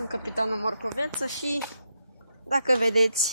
sunt capitanul Morcoveță și dacă vedeți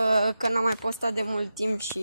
uh, că n-am mai postat de mult timp și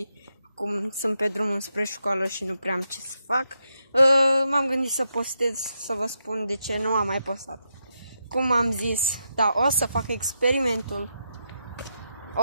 cum sunt pe drumul spre școală și nu prea am ce să fac, uh, m-am gândit să postez, să vă spun de ce nu am mai postat. Cum am zis, da, o să fac experimentul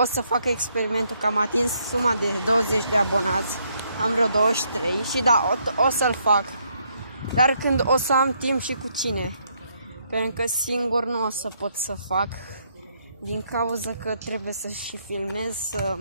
o să fac experimentul că am atins suma de 20 de abonați, am vreo 23 și da, o, o să-l fac. Dar când o să am timp și cu cine, pentru că singur nu o să pot să fac, din cauza că trebuie să și filmez, să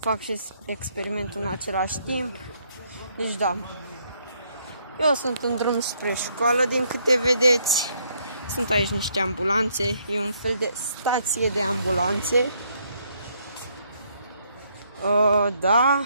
fac și experimentul în același timp. Deci da, eu sunt în drum spre școală, din câte vedeți. Sunt aici niște ambulanțe, e un fel de stație de ambulanțe. Uh, da.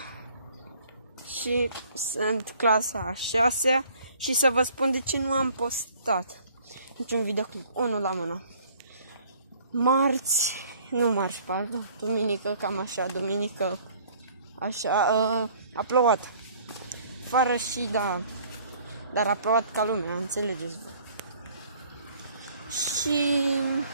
Și sunt clasa a 6 și să vă spun de ce nu am postat niciun videoclip. Unul la mână. Marți, nu marți, pardon, duminică, cam așa, duminică, așa, uh, a plouat. Fără și, da, dar a plouat ca lumea, înțelegeți? Și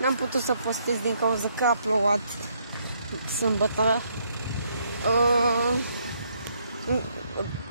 n-am putut să postez din cauza că a plouat sâmbătă. Uh,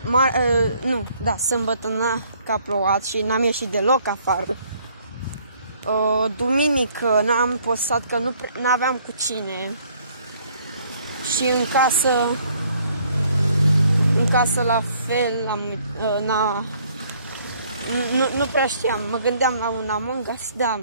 mar, uh, nu, da, sâmbătă n-a că a plouat și n-am ieșit deloc afară. Uh, duminică n-am postat că nu n-aveam cu cine. Și în casă în casă la fel am, uh, n-a, nu, nu prea știam, mă gândeam la un Among Us, da.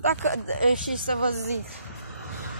Dacă, și să vă zic,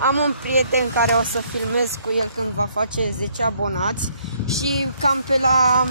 am un prieten care o să filmez cu el când va face 10 abonați și cam pe la...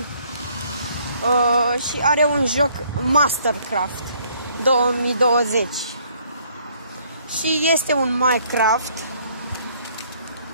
Uh, și are un joc Mastercraft 2020. Și este un Minecraft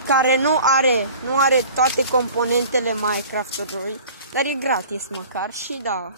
care nu are, nu are toate componentele Minecraft-ului, dar e gratis măcar și da.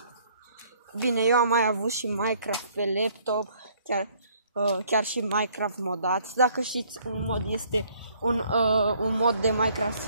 Bine, eu am mai avut și Minecraft pe laptop, chiar uh, chiar și Minecraft modat. Dacă știți, un mod este un, uh, un mod de Minecraft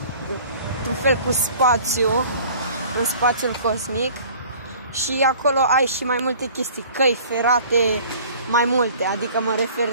un fel cu spațiu, în spațiul cosmic. Și acolo ai și mai multe chestii, căi ferate, mai multe, adică mă refer,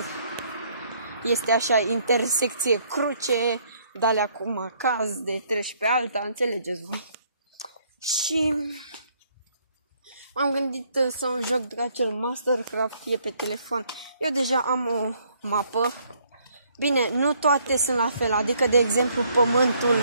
este așa, intersecție cruce, de acum caz de treci pe alta, înțelegeți voi. Și M-am gândit uh, să un joc de acel Mastercraft e pe telefon. Eu deja am o mapă. Bine, nu toate sunt la fel, adică de exemplu pământul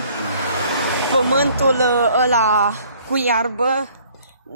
pământul uh, ăla cu iarbă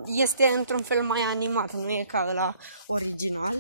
este într-un fel mai animat, nu e ca ăla original.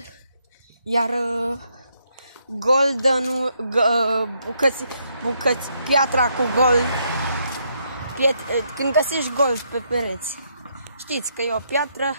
Iar uh, golden, bucăți, bucăți, piatra cu gold, piet, când găsești gold pe pereți, Știți că e o piatră,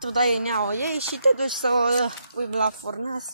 tu dai în ea o iei și te duci să o pui la furnas,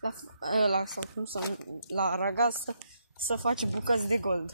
la, la, sau cum să, la aragaz să, să faci bucăți de gold.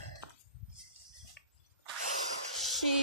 Și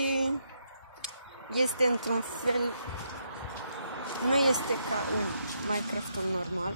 este într-un fel, nu este ca în Minecraft-ul normal.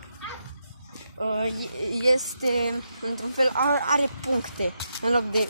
Uh, este, într-un fel, are, are puncte, în loc de,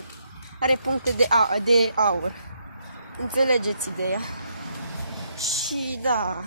are puncte de, a, de aur. Înțelegeți ideea. Și da,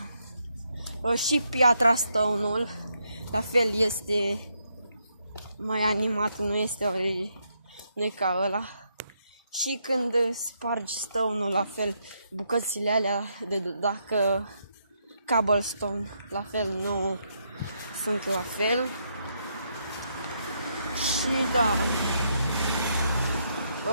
și piatra stone la fel este mai animat, nu este ori, nu e ca ăla. Și când spargi stone la fel, bucățile alea, de, dacă cobblestone, la fel, nu sunt la fel. Și da,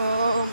uh,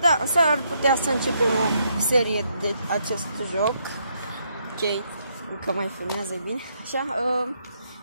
da, s-ar putea să începem o serie de acest joc. Ok, încă mai filmează bine, așa. Uh,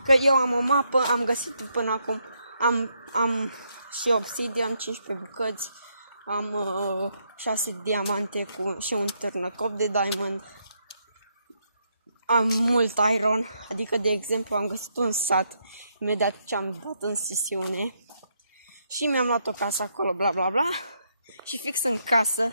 că eu am o mapă, am găsit până acum, am, am și obsidian, 15 bucăți, am uh, 6 diamante cu și un târnăcop de diamond. Am mult iron, adică de exemplu am găsit un sat imediat ce am dat în sesiune și mi-am luat o casă acolo, bla bla bla și fix în casă,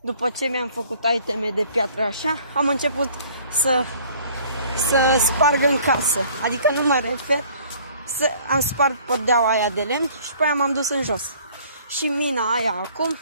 după ce mi-am făcut iteme de piatră așa, am început să, să sparg în casă. Adică nu mă refer, să am spart podeaua aia de lemn și pe aia m-am dus în jos. Și mina aia acum,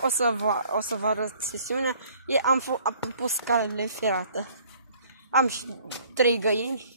o să vă, o să vă arăt sesiunea, e, am, am pus calele ferată. Am și trei găini,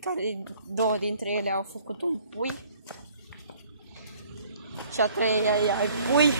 care două dintre ele au făcut un pui și a treia e ai pui.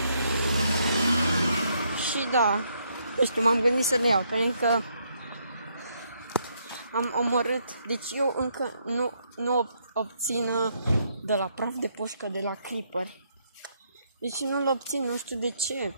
Și da, nu știu, m-am gândit să le iau, pentru că am omorât, deci eu încă nu, nu obțin uh, de la praf de pușcă de la creeper. Deci nu-l obțin, nu știu de ce.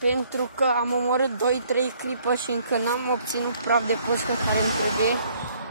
Pentru că am omorât 2-3 clipă și încă n-am obținut praf de pușcă care îmi trebuie.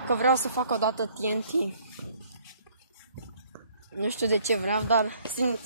Că vreau să fac o dată TNT. Nu știu de ce vreau, dar simt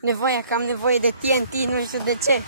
nevoia că am nevoie de TNT, nu știu de ce.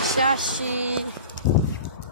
Așa și...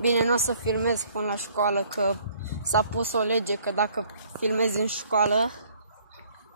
Bine, nu o să filmez până la școală, că s-a pus o lege că dacă filmezi în școală,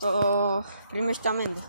o, primești amendă.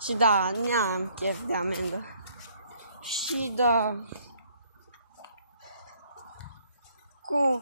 Și da, n-am chef de amendă. Și da... Cu...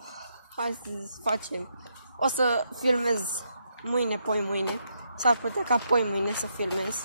Hai să facem. O să filmez mâine, poi mâine. S-ar putea ca poi mâine să filmez.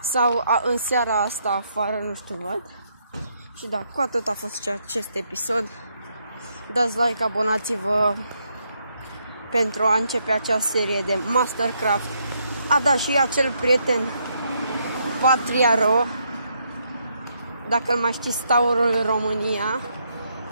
Sau a, în seara asta afară, nu știu, văd. Și da, cu atât a fost acest episod. Dați like, abonați-vă pentru a începe acea serie de Mastercraft. A, da, și acel prieten Patriaro, dacă îl mai știți, Taurul România,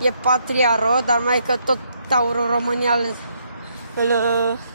e Patriaro, dar mai că tot Taurul România îl, îl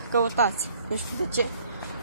căutați, nu știu de ce.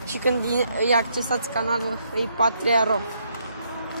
Și când îi accesați canalul, e Patriaro,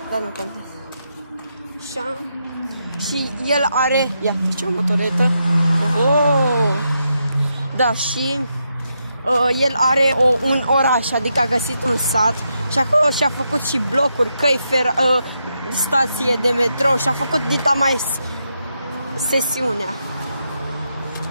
dar nu contează. Așa. Și el are, ia, ce motoretă, oh! Da, și uh, el are o, un oraș, adică a găsit un sat și acolo și-a făcut și blocuri, căi fer, uh, stație de metrou și a făcut dita mai sesiune.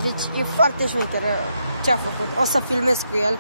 Deci e foarte șmecher uh, ce a făcut. O să filmez cu el.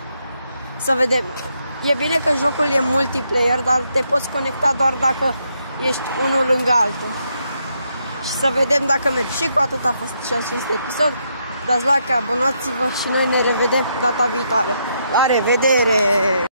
Să vedem. E bine că jocul e multiplayer, dar te poți conecta doar dacă ești unul lângă altul. Și să vedem dacă mergi. Și cu atât a fost și acest episod. Dați like, abonați-vă și noi ne revedem data viitoare. La revedere!